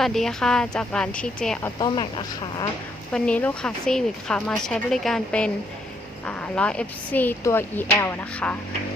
วัสดีค่ะ จากร้าน TJ Auto Mac นะคะ วันนี้ลูกค้าซีวิกค่ะ มาใช้บริการเป็นล้อ FC ตัว EL นะคะ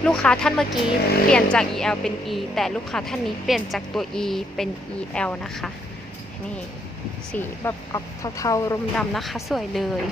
ลูกค้าท่านเมื่อกี้เปลี่ยนจาก EL เป็น E แต่ลูกค้าท่านนี้เปลี่ยนจากตัว E เป็น EL นะคะ นี่สีแบบออกเทาๆรมดำนะคะ สวยเลย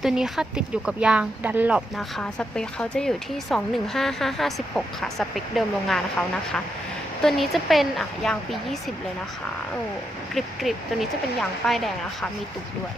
ตัวนี้ค่ะติดอยู่กับยางดันหลบนะคะ สเปคเขาจะอยู่ที่ 215556ค่ะ สเปคเดิมโรงงานเขานะคะ ตัวนี้จะเป็นอะยางปี 20 เลยนะคะโอ้กริบกริบตัวนี้จะเป็นยางป้ายแดงนะคะ มีตุกด้วย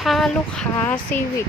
ถ้าลูกค้า Civic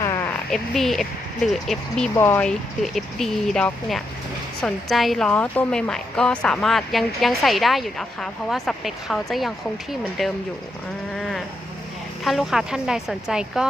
อ่า FB F หรือ FB Boy หรือ FD Dog เนี่ยสนใจล้อตัวใหม่ๆ ก็สามารถยังยังใส่ได้อยู่นะคะ เพราะว่าสเปคเขาจะยังคงที่เหมือนเดิมอยู่อ่าถ้าลูกค้าท่านใดสนใจก็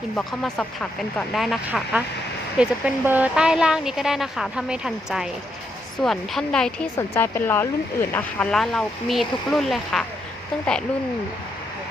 อินบอกเข้ามาสอบถามกันก่อนได้นะคะ หรือจะเป็นเบอร์ใต้ล่างนี้ก็ได้นะคะ ถ้าไม่ทันใจ ส่วนท่านใดที่สนใจเป็นล้อรุ่นอื่นนะคะร้านเรามีทุกรุ่นเลยค่ะ ตั้งแต่รุ่น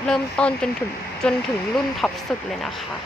เริ่มต้นจนถึงจนถึงรุ่นท็อปสุดเลยนะคะ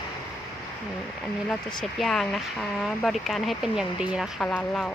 นี่อันนี้เราจะเช็ดยางนะคะ บริการให้เป็นอย่างดีนะคะร้านเรา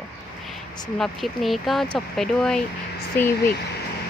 สำหรับคลิปนี้ก็จบไปด้วย Civic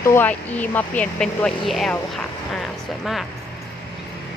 ตัว E มาเปลี่ยนเป็นตัว EL ค่ะ อ่า สวยมาก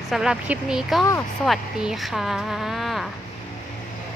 สำหรับคลิปนี้ก็สวัสดีค่ะ